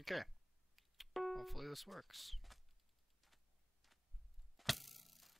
Okay. Hopefully this works.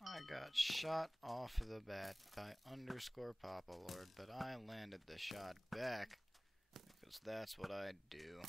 I got shot off the bat by underscore Papa Lord, but I landed the shot back because that's what I do.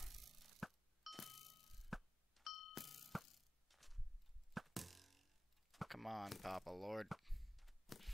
Come on, Papa Lord.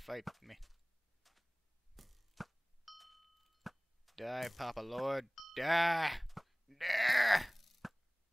Fight me. Die, Papa Lord. Die! Die!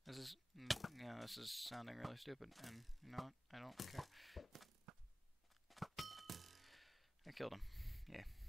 This is, mm, yeah, this is sounding really stupid, and you know what? I don't care. I killed him. Yeah.